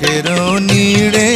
তেরো নীড়ে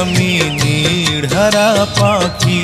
আমি নীড়ারা পাখি।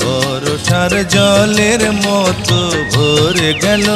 বরসার জলের মতো ভরে গেল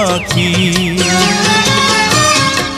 আঁকি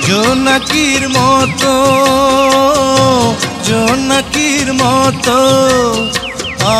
জোনাকির মতো জোনাকির মতো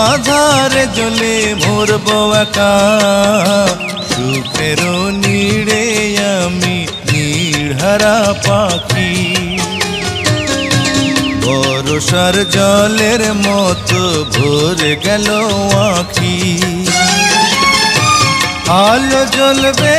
আধারে জলে ভরব একা। সুখের নীড়ে আমি নিড়হারা পাখি। বরসার জলের মতো ভরে গেল আখি। আলো জ্বলবে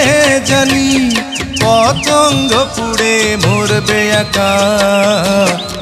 জানি, পতঙ্গ পুড়ে মরবে একা।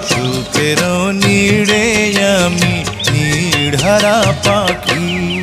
সুখের নিড়ে আমি নিড়হারা পাখি।